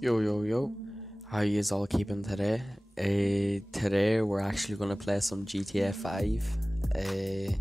Yo yo yo, how you all keeping today? Uh, today we're actually gonna play some GTA 5. Uh,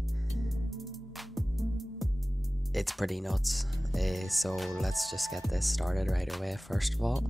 it's pretty nuts. Uh, so let's just get this started right away. First of all,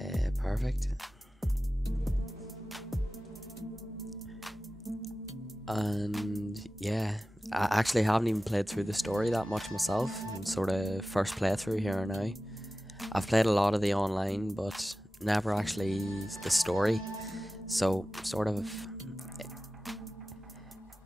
uh, perfect. And yeah, I actually haven't even played through the story that much myself. I'm sort of first playthrough here and now. I've played a lot of the online, but never actually the story. So, sort of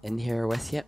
in here with you.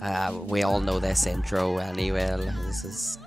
Uh, we all know this intro anyway. This is.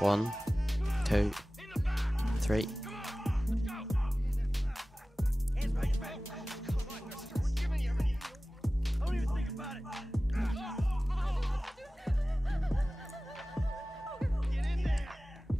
One, two, three.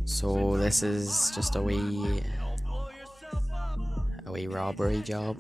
So this is just a wee a wee robbery job.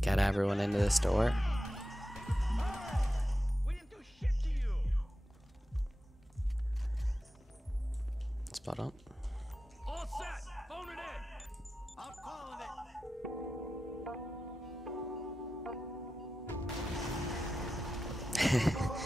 Get everyone into the store.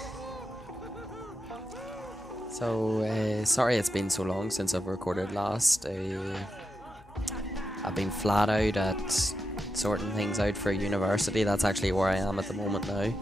So uh, sorry it's been so long since I've recorded last. Uh, I've been flat out at sorting things out for university. That's actually where I am at the moment now.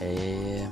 Uh,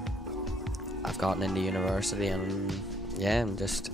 I've gotten into university and yeah, I'm just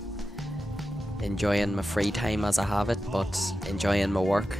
enjoying my free time as I have it, but enjoying my work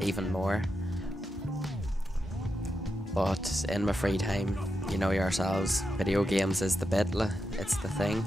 even more. But in my free time, you know yourselves, video games is the bit, it's the thing.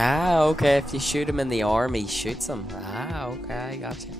Ah, okay, if you shoot him in the arm, he shoots him. Ah, okay, I got you.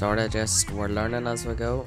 Well. We're sort of just, we're learning as we go.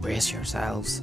Brace yourselves.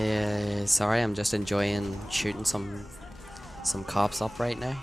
Uh, sorry, I'm just enjoying shooting some some cops up right now.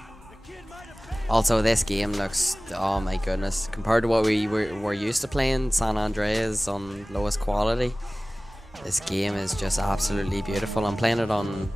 Also, this game looks, oh my goodness, compared to what we were, were used to playing, San Andreas on lowest quality, this game is just absolutely beautiful. I'm playing it on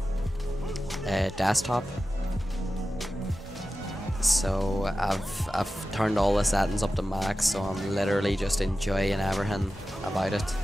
uh, desktop, so I've I've turned all the settings up to max, so I'm literally just enjoying everything about it.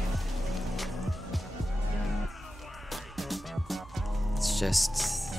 Just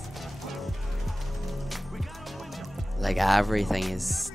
like everything is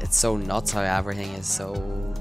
it's so nuts how everything is so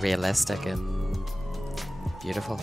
realistic and beautiful.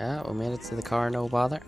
Yeah, we made it to the car, no bother.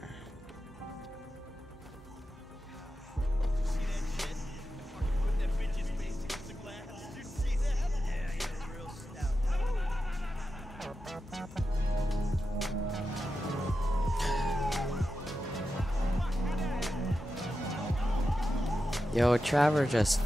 Trevor just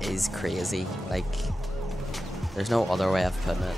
is crazy. Like, there's no other way of putting it.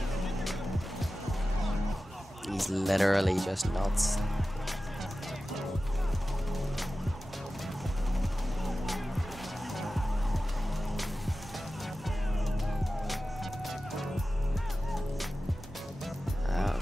He's literally just nuts.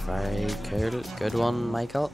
Very cool. Good one, Michael.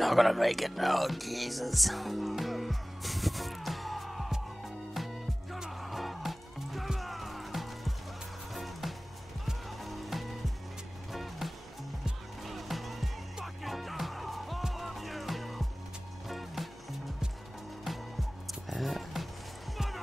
I'm not gonna make it now, Jesus. Uh,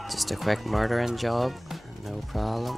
just a quick murdering job, no problem.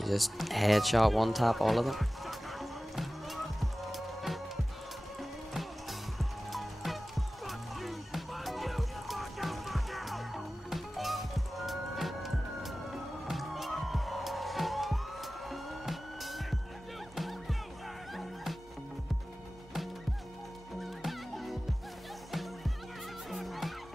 You just headshot one tap all of them.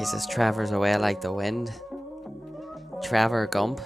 Jesus, Trevor's away like the wind. Trevor Gump.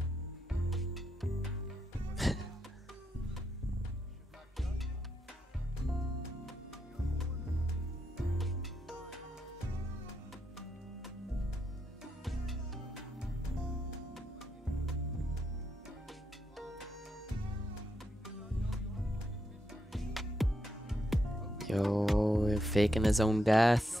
Yo, faking his own death.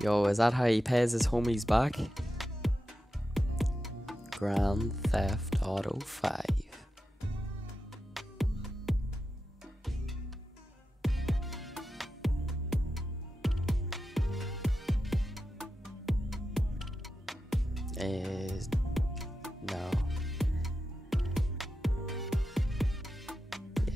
Yo, is that how he pays his homies back? Grand Theft Auto 5.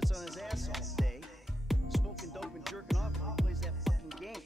sits on his ass all day, smoking dope and jerking off while he plays that fucking game.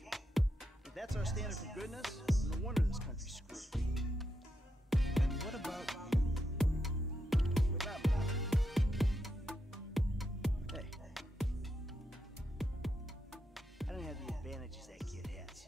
If that's our standard for goodness, no wonder this country's screwed. And what about you? What about me? Hey. I don't have the advantages that kid has.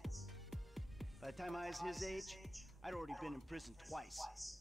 By the time I was his age, I'd already been in prison twice.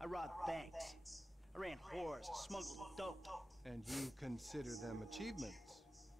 I robbed banks. I ran whores, smuggled dope. And you consider them achievements?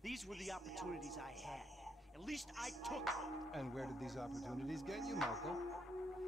These were the opportunities I had. At least I took them. And where did these opportunities get you, Michael?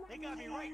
They got me right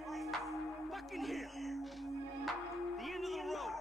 fucking here. The end of the road.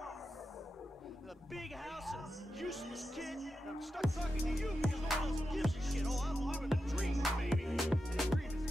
The big house of useless kid. I'm stuck talking to you because no one else gives a shit. Oh, I'm living a dream, baby.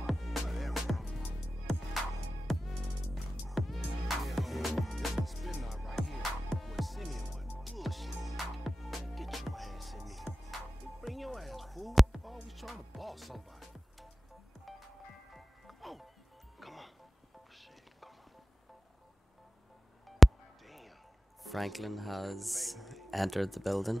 Franklin has entered the building.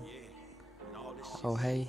Oh, hey.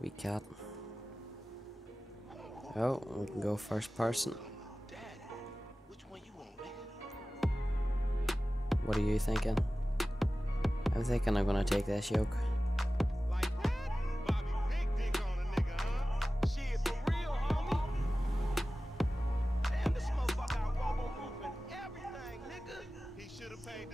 We cat. Oh, we can go first person. What are you thinking? I'm thinking I'm gonna take this yoke.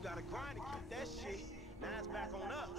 You gotta grind to keep that shit. Now it's back on us.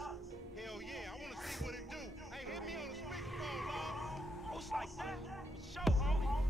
Hell yeah, I wanna see what it do. Hey, hit me on the speakerphone, dog. Post like that? Show, homie.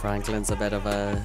Franklin's a bit of a...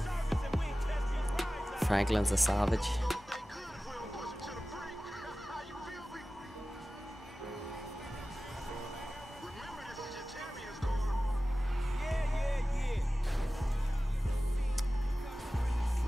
Franklin's a savage.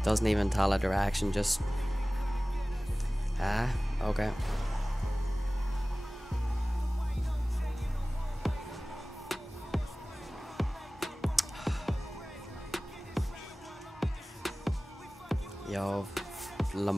Doesn't even tell a direction, just... Ah, okay.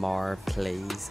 Lamar, please.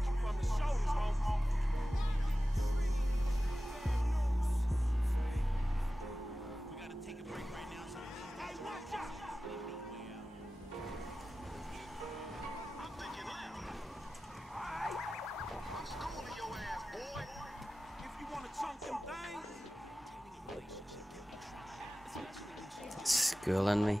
Things, Schooling me.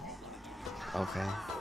Okay.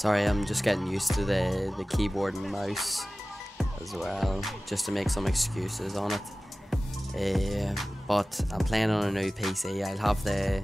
Sorry, I'm just getting used to the, the keyboard and mouse as well, just to make some excuses on it. Uh, but I'm playing on a new PC. I'll have the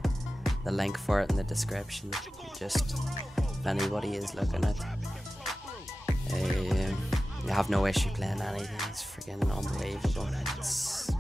the link for it in the description, just if anybody is looking at. Uh, I have no issue playing anything. It's freaking unbelievable. It's,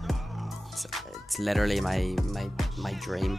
it's, it's literally my, my my dream,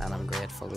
and I'm grateful.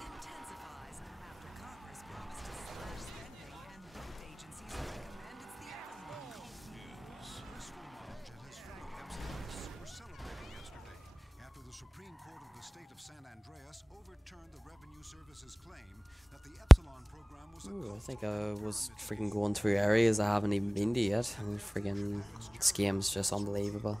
Service's claim that the Epsilon program was Ooh, I think I was freaking going through areas I haven't even been to yet, and freaking this game's just unbelievable.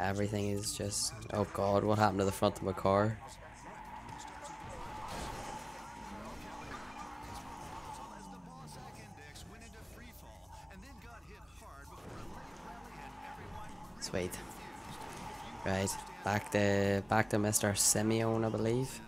Everything is just oh god, what happened to the front of my car? as the BAWSAQ Index went into free fall and then got hit hard before a late rally had everyone Sweet. Right, back to back to Mr. Simeon, I believe.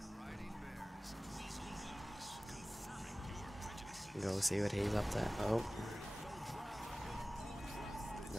Go see what he's up to. Oh.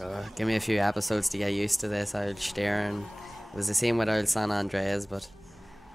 Uh, give me a few episodes to get used to this old steering. It was the same with old San Andreas, but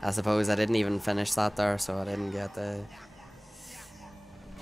I suppose I didn't even finish that there, so I didn't get the.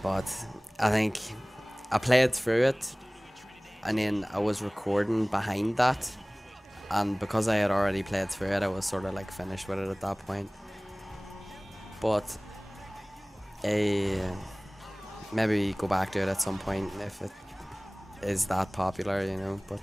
But I think I played through it, and then I was recording behind that, and because I had already played through it, I was sort of like finished with it at that point. But uh, maybe go back to it at some point if it is that popular, you know. But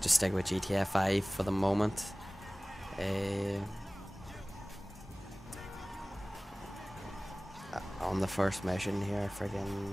just stick with GTA 5 for the moment. Uh, on the first mission here, friggin'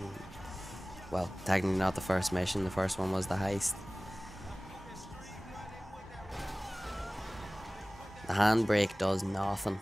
well, technically not the first mission. The first one was the heist. The handbrake does nothing.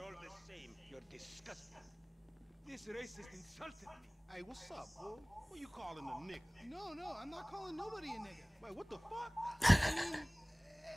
All the same. You're disgusting. This racist insulted me. Hey, what's up, bro? Who you calling a nigga? No, no, I'm not calling nobody a nigga. Wait, what the fuck?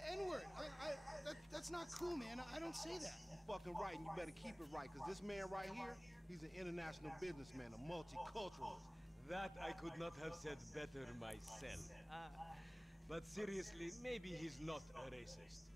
I mean, N-word. I, I, that, that's not cool, man. I, I don't say that. You fucking right, and you better keep it right, because this man right here, he's an international businessman, a multiculturalist. That I could not have said better myself. Ah, but seriously, maybe he's not a racist.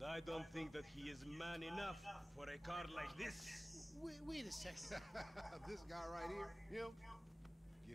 But I don't think that he is man enough for a car like this. Wait, wait a second. this guy right here, him, get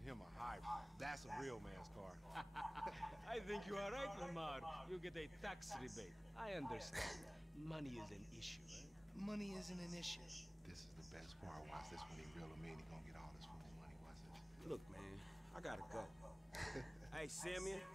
him a hybrid. That's a real man's car. I think you are right, Lamar. You get a tax rebate. I understand. Money is an issue. Money isn't an issue. This is the best part. Watch this when he reel him in. He gonna get all this fool money. Watch this. Look, man, I gotta go. hey, Simeon,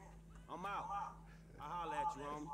I'm out. I'll holler at you, homie.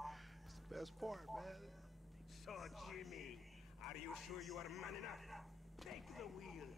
It's the best part, man. So, Jimmy, are you sure you are man enough? Take the wheel.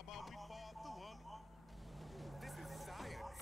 How about we fall through, homie? This is science.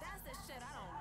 That's the shit I don't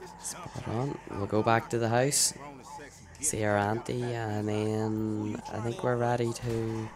learn. Spot on. We'll go back to the house, Grown and sexy. Get see our auntie, and then I think we're ready to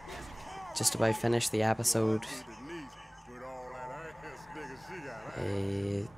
just about finish the episode. Denise with all that ass nigga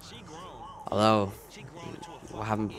she got. Uh, although She grown into a we haven't,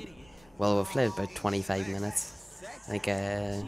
well, we've played about 25 minutes. Think, uh,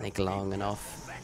like long enough. like.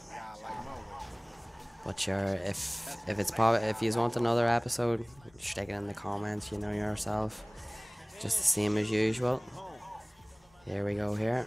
But sure, if if it's pop, if you want another episode, stick it in the comments. You know yourself. Just the same as usual. Here we go. Here.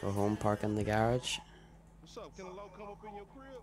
Go home, park in the garage. What's up? Can a low come up in your crib?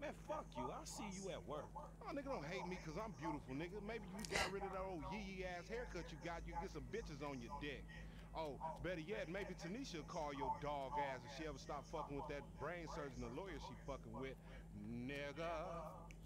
Man, fuck you. I'll see you at work. Oh, nigga, don't hate me because I'm beautiful, nigga. Maybe you got rid of that old yee yee ass haircut you got. You get some bitches on your dick. Oh, better yet, maybe Tanisha will call your dog ass if she ever stop fucking with that brain surgeon, the lawyer she fucking with. Nigga.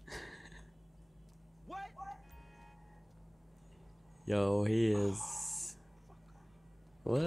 What? Yo, he is. What?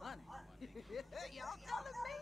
Honey. Y'all telling me?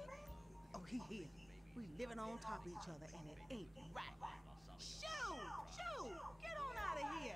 Oh, he here. We living on top of each other, and it ain't right. Shoo! Shoo! Get on out of here!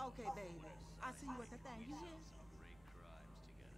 Okay, baby. I see you at the thing. You hear?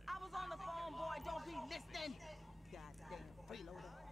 I was on the phone, boy. Don't be listening. Goddamn freeloader.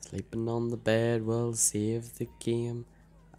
Sleeping on the bed will save the game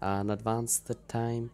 and advance the time.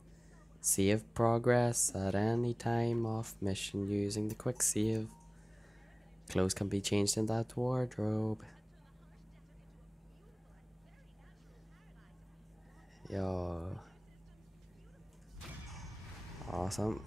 Save progress at any time off mission using the quick save. Clothes can be changed in that wardrobe. Yo. Awesome.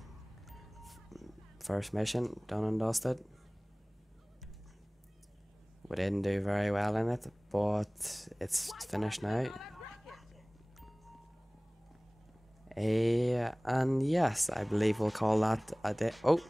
First mission done and dusted. We didn't do very well in it, but it's finished now. Eh, and yes, I believe we'll call that a day. Oh,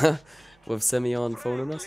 with Simeon phoning us.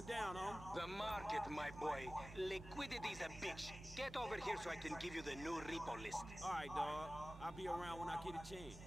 Hey, what's going down, huh? The market, my boy. Liquidity's a bitch. Get over here so I can give you the new repo list. All right, dog. I'll be around when I get a chance.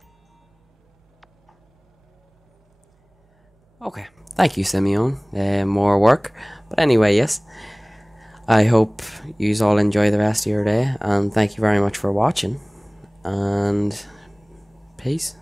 Okay, thank you, Simeon. Uh, more work, but anyway, yes. I hope you all enjoy the rest of your day, and thank you very much for watching. And peace.